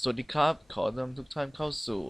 สวัสดีครับ ขออนรับทุกท่านเข้าสู่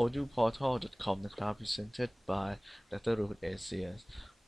audioportal.com นะครับ presented by Dr. Root Asia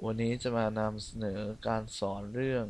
วันนี้จะมานำเสนอการสอนเรื่อง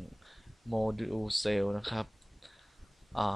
module cell นะครับอ่า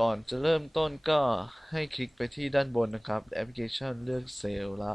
ก่อนจะเริ่มต้นก็ให้คลิกไปที่ด้านบนนะครับแอปพลิเคชันเลือกเซลล์ละ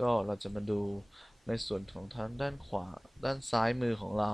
ก็เราจะมาดูในส่วนของทางด้านขวา ด้านซ้ายมือของเรา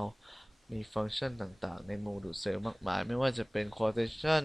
มีฟังก์ชันต่างๆ ในโมดูลเซลล์มากมาย ไม่ว่าจะเป็น quotation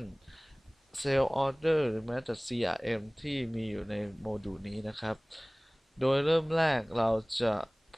Sale Order หรือแม้แต่ CRM ที่มีอยู่ในโมดูลนี้นะครับ โดยเริ่มแรกเราจะ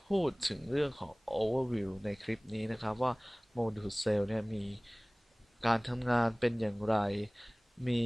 พูดถึงเรื่องของ Overview ในคลิปนี้นะครับว่าโมดูลเซลล์เนี่ยมีการทำงานเป็นอย่างไร มี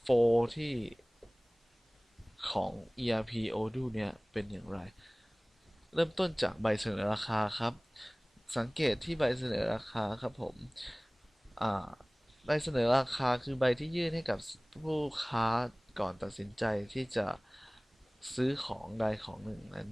โฟที่ของ ERP Odoo เนี่ยเป็นอย่างไร เริ่มต้นจากใบเสนอราคาครับ สังเกตที่ใบเสนอราคาครับผม อ่า ใบเสนอราคาคือใบที่ยื่นให้กับผู้ค้าก่อนตัดสินใจที่จะซื้อของใดของหนึ่งนั้น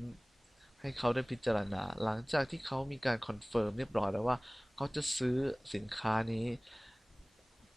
ให้เขาได้พิจารณา หลังจากที่เขามีการคอนเฟิร์มเรียบร้อยแล้วว่า เขาจะซื้อสินค้านี้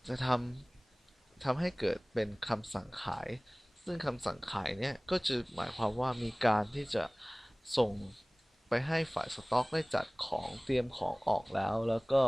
จะทำทำให้เกิดเป็นคำสั่งขาย ซึ่งคำสั่งขายเนี่ยก็จะหมายความว่ามีการที่จะส่ง ไปให้ฝ่ายสต็อกได้จัดของเตรียมของออกแล้ว แล้วก็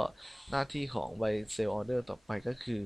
หน้าที่ของใบเซลล์ออเดอร์ต่อไปก็คือ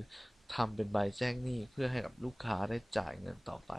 ทำเป็นใบแจ้งหนี้เพื่อให้กับลูกค้าได้จ่ายเงินต่อไป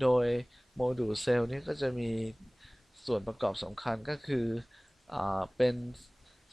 โดยโมดูลเซลล์นี้ก็จะมีส่วนประกอบสำคัญก็คืออเป็น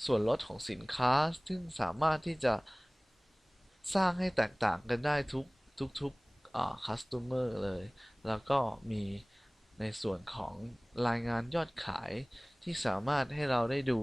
ส่วนลดของสินค้า ซึ่งสามารถที่จะสร้างให้แตกต่างกันได้ทุกทุกทุก customer เลย แล้วก็มี ในส่วนของรายงานยอดขายที่สามารถให้เราได้ดู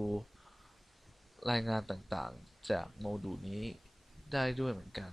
รายงานต่างๆ จากโมดูลนี้ได้ด้วยเหมือนกัน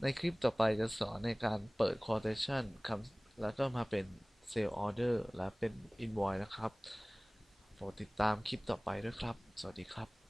ในคลิปต่อไปจะสอนในการเปิด quotation คำแล้วก็มาเป็น sale order และเป็น invoice นะครับโปรดติดตามคลิปต่อไปด้วยครับ สวัสดีครับ